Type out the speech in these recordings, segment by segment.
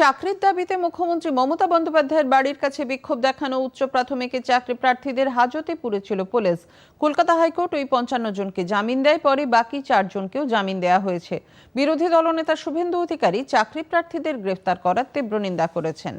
চাকরির দাবিতে মুখ্যমন্ত্রী মমতা বন্দ্যোপাধ্যায়ের বাড়ির কাছে বিক্ষোভ দেখানো উচ্চ প্রাথমিকের চাকরি প্রার্থীদের হাজতে পুরেছিল পুলিশ। কলকাতা হাইকোর্ট ওই পঞ্চান্ন জনকে জামিন দেয়, পরে বাকি চারজনকেও জামিন দেওয়া হয়েছে। বিরোধী দলনেতা শুভেন্দু অধিকারী চাকরি প্রার্থীদের গ্রেফতার করার তীব্র নিন্দা করেছেন।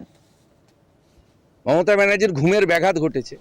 মমতা ব্যানার্জির ঘুমের ব্যাঘাত ঘটেছে।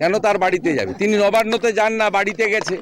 কেন তার বাড়িতে যাবে? তিনি নবান্নতে যান না, বাড়িতে গেছে।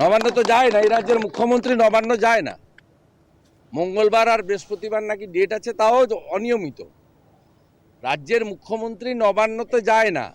নবান্ন তো যায় না, এই রাজ্যের মুখ্যমন্ত্রী নবান্ন যায় না। মঙ্গলবার আর বৃহস্পতিবার নাকি ডেট আছে, তাও অনিয়মিত। রাজ্যের মুখ্যমন্ত্রী নবান্নতে যায় না।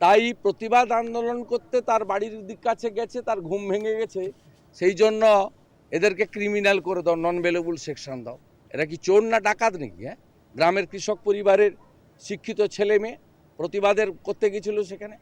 তাই প্রতিবাদ আন্দোলন করতে তার বাড়ির দিক কাছে গেছে, তার ঘুম ভেঙে গেছে। সেই জন্য এদেরকে ক্রিমিনাল করে দাও নন ভেলেবল সেকশন দাও। এরা কি চোর না ডাকাত নাকি হ্যাঁ? গ্রামের কৃষক পরিবারের শিক্ষিত ছেলে মেয়ে প্রতিবাদের করতে গেছিল সেখানে।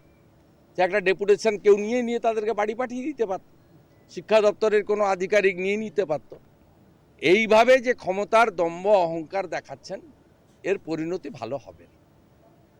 যে একটা ডেপুটেশন কেউ নিয়ে নিয়ে তাদেরকে বাড়ি পাঠিয়ে দিতে পারত। শিক্ষা দপ্তরের কোনো আধিকারিক নিয়ে নিতে পারত। এইভাবে যে ক্ষমতার দম্ভ অহংকার দেখাচ্ছেন এর পরিণতি ভালো হবে না।